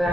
ra